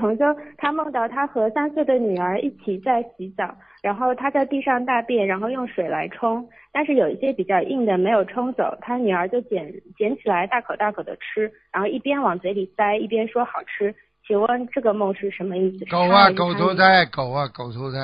同修他梦到他和三岁的女儿一起在洗澡，然后他在地上大便，然后用水来冲，但是有一些比较硬的没有冲走，他女儿就捡捡起来大口大口的吃，然后一边往嘴里塞一边说好吃。请问这个梦是什么意思？狗啊，狗投胎，狗啊，狗投胎。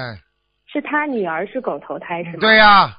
是他女儿是狗投胎是吗？对呀，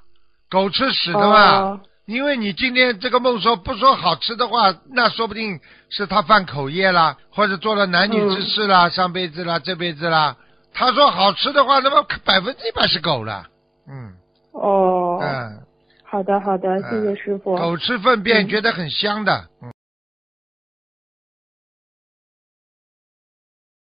狗吃屎的嘛。哦因为你今天这个梦说不说好吃的话，那说不定是他犯口业啦，或者做了男女之事啦，上辈子啦，这辈子啦。他说好吃的话，那么百分之一百是狗了。嗯哦，嗯，好的好的，谢谢师傅。狗吃粪便嗯觉得很香的。嗯。